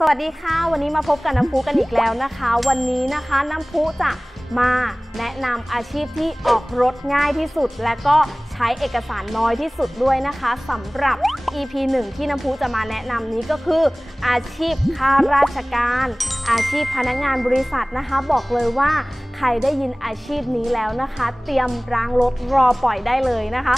สวัสดีค่ะ วันนี้มาพบกับน้ำพุกันอีกแล้วนะคะ วันนี้นะคะน้ำพุจะมาแนะนำอาชีพที่ออกรถง่ายที่สุด และก็ใช้เอกสารน้อยที่สุดด้วยนะคะสำหรับ EP 1 ที่น้ำพุจะมาแนะนำนี้ก็คือ อาชีพข้าราชการ อาชีพพนักงานบริษัทนะคะ บอกเลยว่าใครได้ยินอาชีพนี้แล้วนะคะ เตรียมล้างรถรอปล่อยได้เลยนะคะ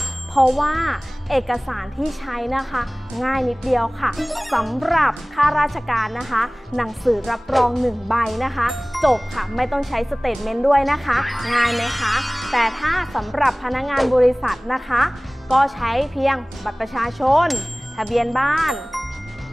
เพราะว่าเอกสารที่ใช้นะคะ ง่ายนิดเดียวค่ะสำหรับข้าราชการนะคะ หนังสือรับรอง1ใบนะคะ จบค่ะไม่ต้องใช้ statement ด้วยนะคะง่ายไหมคะแต่ถ้าสำหรับพนักงานบริษัทนะคะ ก็ใช้เพียงบัตรประชาชน ทะเบียนบ้าน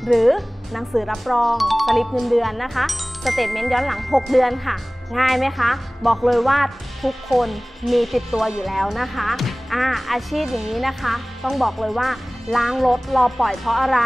หรือหนังสือรับรองสลิปเงินเดือนนะคะ statement ย้อนหลัง 6 เดือนค่ะ ง่ายไหมคะ บอกเลยว่าทุกคนมีติดตัวอยู่แล้วนะคะอ่าอาชีพอย่างนี้นะคะ ต้องบอกเลยว่าล้างรถรอปล่อยเพราะอะไร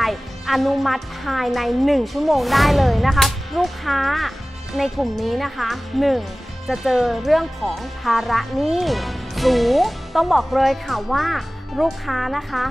อนุมัติภายใน 1 ชั่วโมงได้เลยนะคะ ลูกค้าในกลุ่มนี้นะคะ 1. จะเจอเรื่องของภาระหนี้สูงต้องบอกเลยค่ะว่าลูกค้านะคะ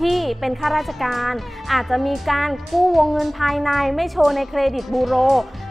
ที่เป็นข้าราชการ อาจจะมีการกู้วงเงินภายในไม่โชว์ในเครดิตบูโร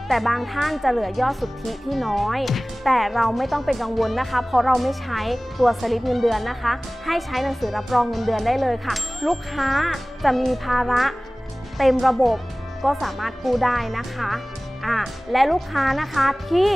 แต่บางท่านจะเหลือยอดสุทธิที่น้อย แต่เราไม่ต้องเป็นกังวลนะคะ เพราะเราไม่ใช้ตัวสลิปเงินเดือนนะคะ ให้ใช้หนังสือรับรองเงินเดือนได้เลยค่ะ ลูกค้าจะมีภาระเต็มระบบก็สามารถกู้ได้นะคะอ่าและลูกค้านะคะที่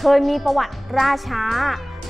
เคยมีประวัติราช้า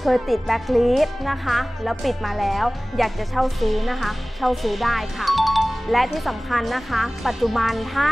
เคยติดแบ็คลิสนะคะ แล้วปิดมาแล้ว อยากจะเช่าซื้อนะคะ เช่าซื้อได้ค่ะ และที่สำคัญนะคะ ปัจจุบันถ้า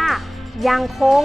ยังคง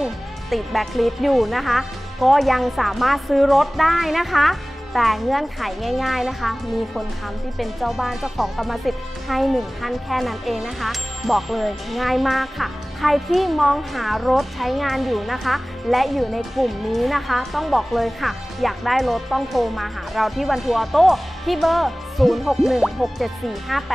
ติดแบ็คลิสอยู่นะคะ ก็ยังสามารถซื้อรถได้นะคะ แต่เงื่อนไขง่าย ๆนะคะ มีคนค้ำที่เป็นเจ้าบ้านเจ้าของกรรมสิทธิ์ให้หนึ่งท่านแค่นั้นเองนะคะ บอกเลยง่ายมากค่ะ ใครที่มองหารถใช้งานอยู่นะคะ และอยู่ในกลุ่มนี้นะคะ ต้องบอกเลยค่ะ อยากได้รถต้องโทรมาหาเราที่วันทัวร์ออโต้ที่เบอร์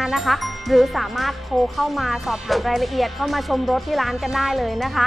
0616745885 นะคะ หรือสามารถโทรเข้ามาสอบถามรายละเอียดเข้ามาชมรถที่ร้านกันได้เลยนะคะ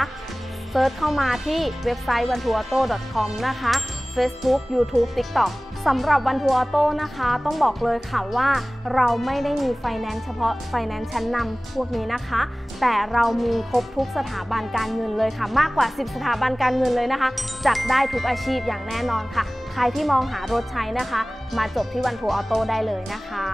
search เข้ามาที่เว็บไซต์ o n e t o u r a u t o c o m นะคะ Facebook YouTube TikTok สำหรับ One Tour Auto นะคะ ต้องบอกเลยค่ะว่าเราไม่ได้มีไฟแนนซ์เฉพาะไฟแนนซ์ชั้นนำพวกนี้นะคะ แต่เรามีครบทุกสถาบันการเงินเลยค่ะ มากกว่า 10 สถาบันการเงินเลยนะคะจัดได้ทุกอาชีพอย่างแน่นอนค่ะ ใครที่มองหารถใช้นะคะ มาจบที่วันทัวออโต้ได้เลยนะคะ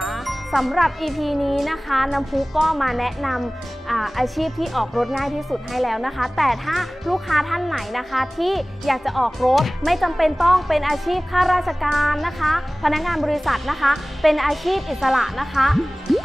สำหรับ EP นี้นะคะน้ำพุก็มาแนะนำอาอาชีพที่ออกรถง่ายที่สุดให้แล้วนะคะ แต่ถ้าลูกค้าท่านไหนนะคะที่อยากจะออกรถไม่จำเป็นต้องเป็นอาชีพข้าราชการนะคะ พนักงานบริษัทนะคะ เป็นอาชีพอิสระนะคะ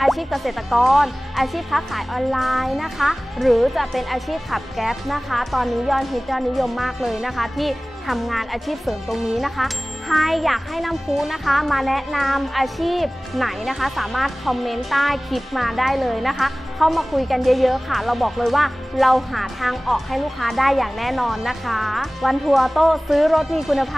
อาชีพเกษตรกร อาชีพค้าขายออนไลน์นะคะ หรือจะเป็นอาชีพขับแก๊ปนะคะ ตอนนี้ยอดฮิตยอดนิยมมากเลยนะคะ ที่ทำงานอาชีพเสริมตรงนี้นะคะ ครอยากให้น้ำพุนะคะ มาแนะนำอาชีพไหนนะคะ สามารถคอมเมนต์ใต้คลิปมาได้เลยนะคะ เข้ามาคุยกันเยอะๆค่ะ เราบอกเลยว่าเราหาทางออกให้ลูกค้าได้อย่างแน่นอนนะคะ วันทัวร์โต้ซื้อรถมีคุณภ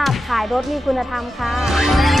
าพ ขายรถมีคุณธรรมค่ะ